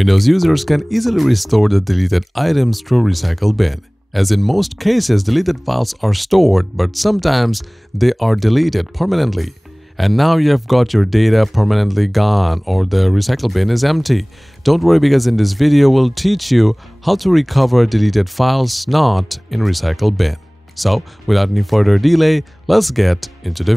Windows users can easily restore the deleted items to Recycle Bin. As in most cases, deleted files are stored, but sometimes they are deleted permanently. And now you have got your data permanently gone or the recycle bin is empty. Don't worry because in this video we'll teach you how to recover deleted files not in recycle bin. So without any further delay, let's get into the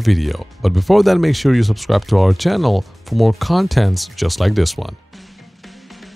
video. But before that, make sure you subscribe to our channel for more contents just like this one.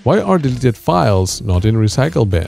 Why are deleted files not in recycle bin?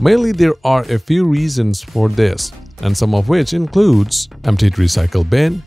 Mainly there are a few reasons for this, and some of which includes emptied recycle bin,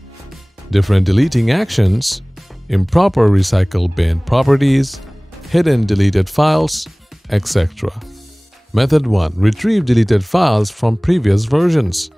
different deleting actions, improper recycle bin properties, hidden deleted files, etc. Method 1. Retrieve deleted files from previous versions.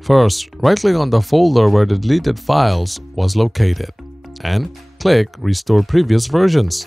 First, right-click on the folder where the deleted files was located and click Restore Previous Versions.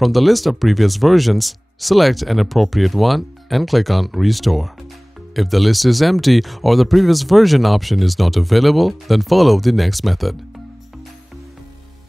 From the list of previous versions, select an appropriate one and click on Restore. If the list is empty or the previous version option is not available, then follow the next method.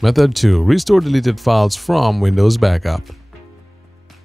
Method 2. Restore deleted files from Windows Backup.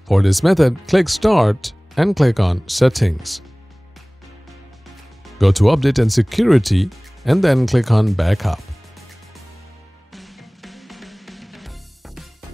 For this method, click Start and click on Settings. Go to Update and Security and then click on Backup.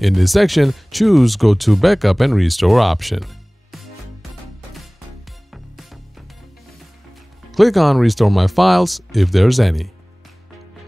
In this section, choose Go to Backup and Restore option. Click on Restore My Files if there's any.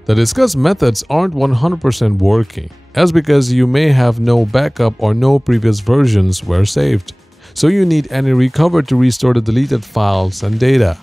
The discussed methods aren't 100% working, as because you may have no backup or no previous versions were saved, so you need AnyRecover to restore the deleted files and data.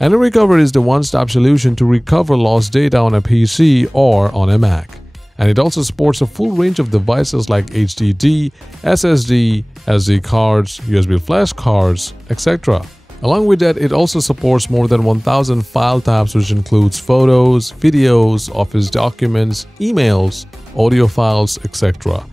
AnyRecover is the one-stop solution to recover lost data on a PC or on a Mac and it also supports a full range of devices like HDD, SSD, SD cards, USB flash cards, etc. Along with that, it also supports more than 1000 file types which includes photos, videos, office documents, emails, audio files, etc.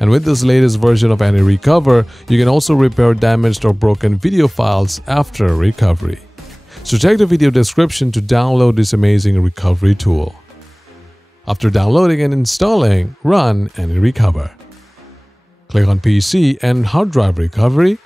And with this latest version of AnyRecover, you can also repair damaged or broken video files after recovery. So check the video description to download this amazing recovery tool. After downloading and installing, run AnyRecover. Click on PC and hard drive recovery.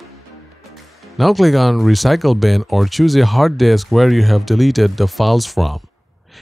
Now click on Recycle Bin or choose a hard disk where you have deleted the files from.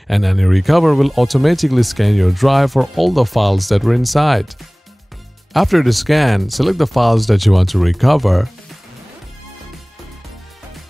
And AnyRecover will automatically scan your drive for all the files that were inside. After the scan, select the files that you want to recover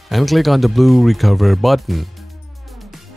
and click on the blue Recover button.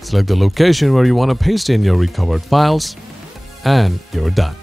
Select the location where you want to paste in your recovered files and you're done.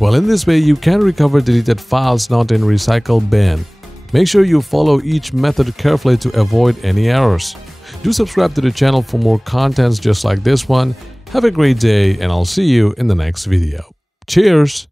Well, in this way, you can recover deleted files not in recycle bin. Make sure you follow each method carefully to avoid any errors. Do subscribe to the channel for more contents just like this one. Have a great day and I'll see you in the next video. Cheers!